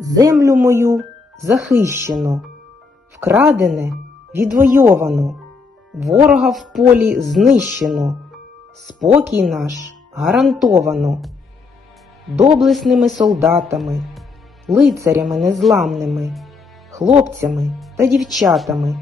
Землю мою захищено, вкрадене відвойовано, ворога в полі знищено, спокій наш гарантовано. Доблесними солдатами, лицарями незламними, хлопцями та дівчатами,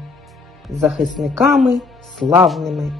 захисниками славними.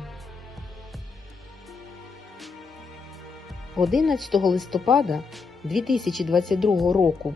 11 листопада 2022 року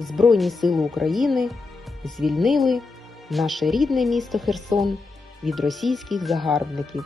Збройні сили України звільнили наше рідне місто Херсон від російських загарбників.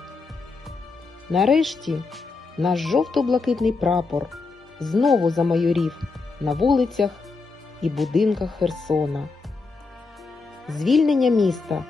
Нарешті наш жовто-блакитний прапор знову замайорів на вулицях і будинках Херсона. Звільнення міста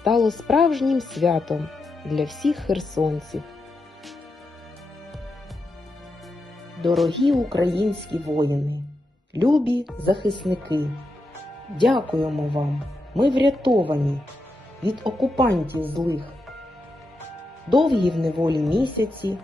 стало справжнім святом для всіх херсонців. Дорогі українські воїни, любі захисники, дякуємо вам, ми врятовані від окупантів злих. Довгі в неволі місяці,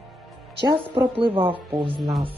час пропливав повз нас.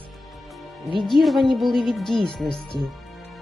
Відірвані були від дійсності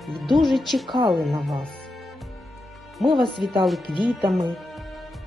і дуже чекали на вас. Ми вас вітали квітами,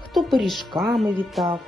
хто пиріжками вітав,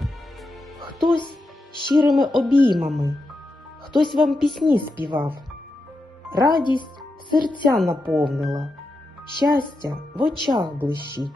хтось щирими обіймами хтось вам пісні співав. Радість серця наповнила, щастя в очах блищить.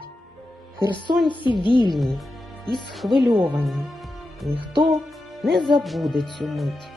Херсонці вільні і схвильовані, ніхто не забуде цю мить.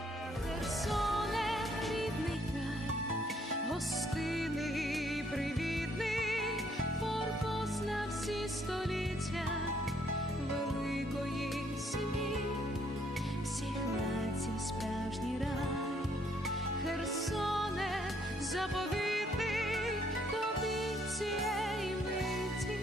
заповітний, тобі цієї миті,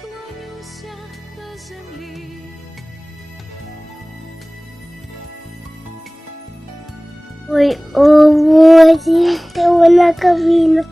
клонюся до землі. Ой, о возі, та вона кавіна.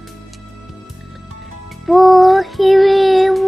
Похилився,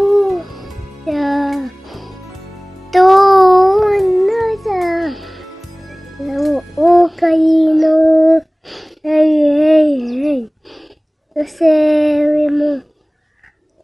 то назад на Україну. Веселимо.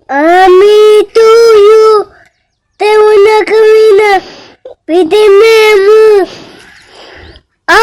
А ми тую, та вона каміна підіймемо. А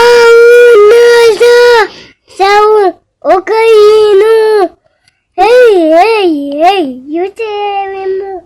назад вся Україну. Гей, ей, ей, ютемимо.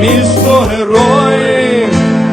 Місто герої,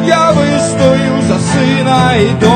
я вистою за сина і доню,